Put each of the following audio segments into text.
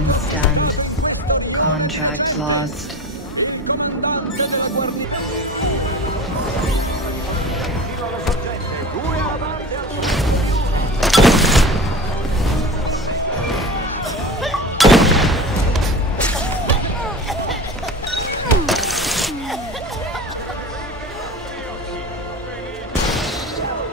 Mission. Contract lost.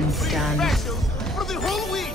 Been free stunned. for the whole week.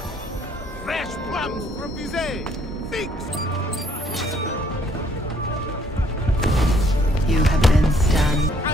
Fresh plums from Bizet. Figs. You have been stunned.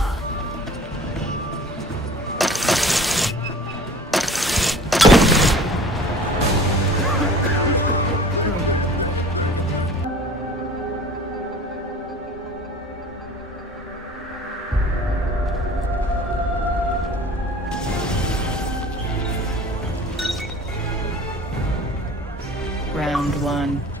Round one.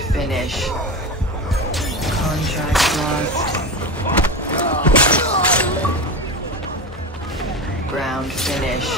finish. Contract lost. Ground finish.